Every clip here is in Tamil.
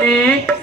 கண்ணே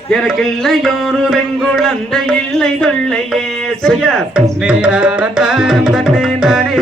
எனக்கு இல்லையோரு வெங்குழந்தை இல்லை தொல்லையே தன்னே நானந்தாம் தன்னே நானே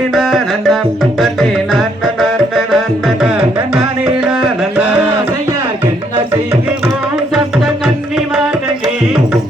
தன்னே நான நான நான நான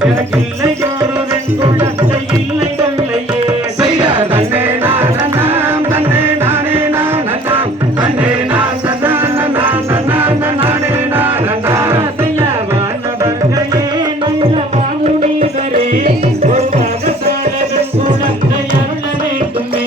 எனக்கு இல்லையோரு வெங்குழந்தை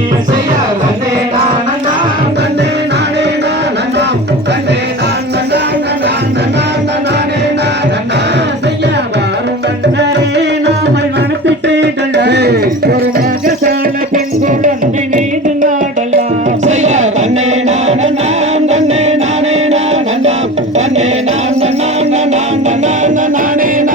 வேண்டுமே நானே தன்னே நானே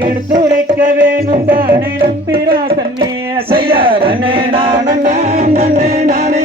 எடுத்துரைக்க வேணும் தானே நம்பிராசன்னே செய்ய தன்னே நானந்தாம் தன்னே நானே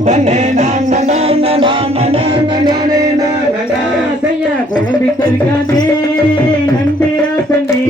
தன்னே நான நான நான நான நானே நானந்தாம் செய்யா குழம்பி கல்காதே நம்பிராசன்னே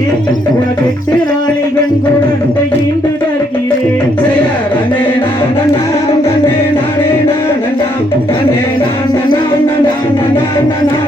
உனக்கு நாளில் பெண் குழந்தை ஈண்டு தருகிறேன் செய்ய தன்னே நானந்தாம் தன்னே நானே நானந்தாம் தன்னே நான நான நான நான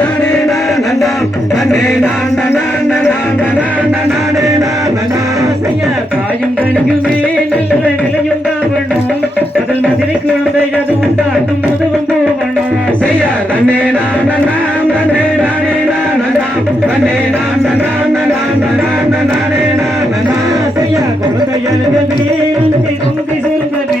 அதில் மதுரை குழந்தை அது உண்டாட்டும் முதுவும் போவணும் செய்யார் தன்னே நானந்தாம் தன்னே நானே நானந்தாம் தன்னே நான நான நான நான நானே நானந்தாம் செய்யா குழந்தை அழுகவே உந்தி குந்தி சொல்வதே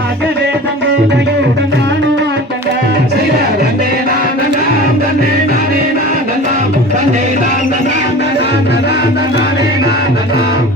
ஆகவே தங்களுடன் நானும் ஆட்டங்க செய்யார் தன்னே நானந்தாம் தன்னே நானே நானந்தாம் தன்னே நான நான நான நான நானே நானந்தாம்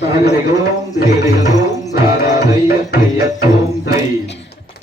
சாகரிகம்